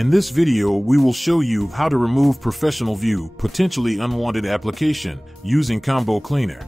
In this video, we will show you how to remove Professional View potentially unwanted application using Combo Cleaner.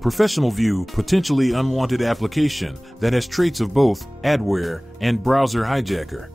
Professional View potentially unwanted application that has traits of both adware and browser hijacker.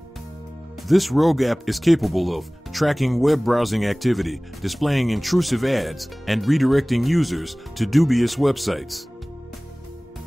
This rogue app is capable of tracking web browsing activity, displaying intrusive ads, and redirecting users to dubious websites.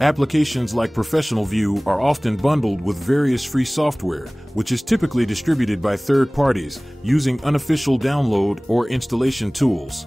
Applications like Professional View are often bundled with various free software, which is typically distributed by third parties using unofficial download or installation tools.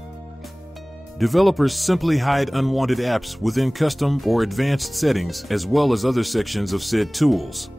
Developers simply hide unwanted apps within custom or advanced settings as well as other sections of said tools.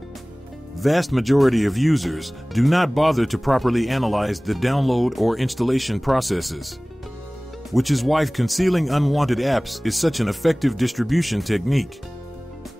Vast majority of users do not bother to properly analyze the download or installation processes which is why concealing unwanted apps is such an effective distribution technique.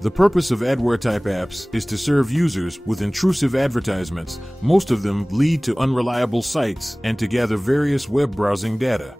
The purpose of adware type apps is to serve users with intrusive advertisements, most of them lead to unreliable sites, and to gather various web browsing data.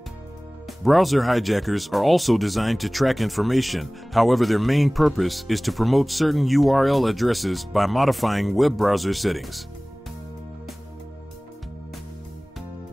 Browser hijackers are also designed to track information, however, their main purpose is to promote certain URL addresses by modifying web browser settings.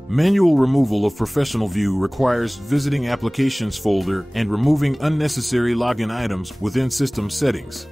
Manual removal of Professional View requires visiting Applications folder and removing unnecessary login items within system settings.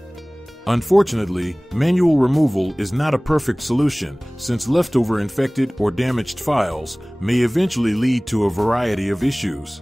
Unfortunately, manual removal is not a perfect solution since leftover infected or damaged files may eventually lead to a variety of issues.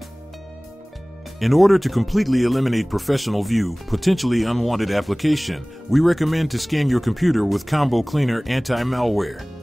In order to completely eliminate Professional View potentially unwanted application, we recommend to scan your computer with Combo Cleaner anti-malware.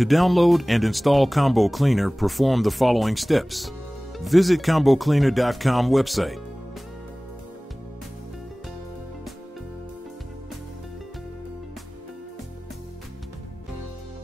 To download and install Combo Cleaner, perform the following steps. Visit ComboCleaner.com website.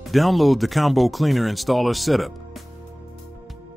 Download the Combo Cleaner installer setup.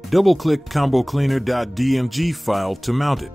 Double-click ComboCleaner.dmg file to mount it.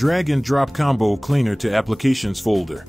Drag and drop Combo Cleaner to Applications folder.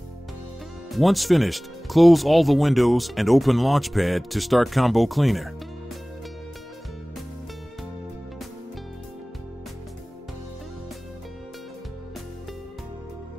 Once finished, close all the windows and open Launchpad to start Combo Cleaner.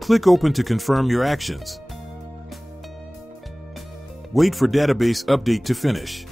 Click Open to confirm your actions. Wait for database update to finish.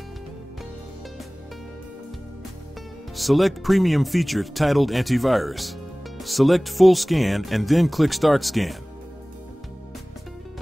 Select Premium feature titled Antivirus. Select Full Scan and then click Start Scan.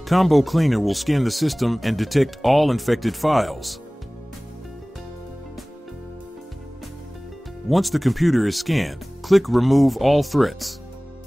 Combo Cleaner will scan the system and detect all infected files. Once the computer is scanned, click Remove All Threats.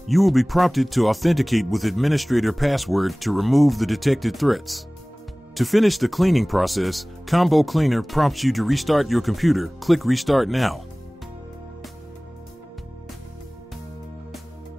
You will be prompted to authenticate with administrator password to remove the detected threats. To finish the cleaning process, Combo Cleaner prompts you to restart your computer. Click Restart Now.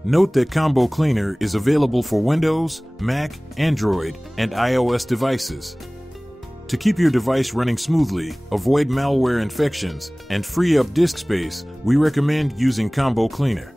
Note that Combo Cleaner is available for Windows, Mac, Android, and iOS devices. To keep your device running smoothly, avoid malware infections, and free up disk space, we recommend using Combo Cleaner.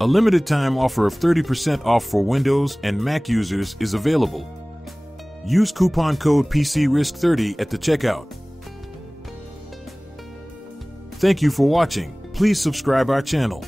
A limited time offer of 30% off for Windows and Mac users is available. Use coupon code PCRISK30 at the checkout. Thank you for watching. Please subscribe our channel.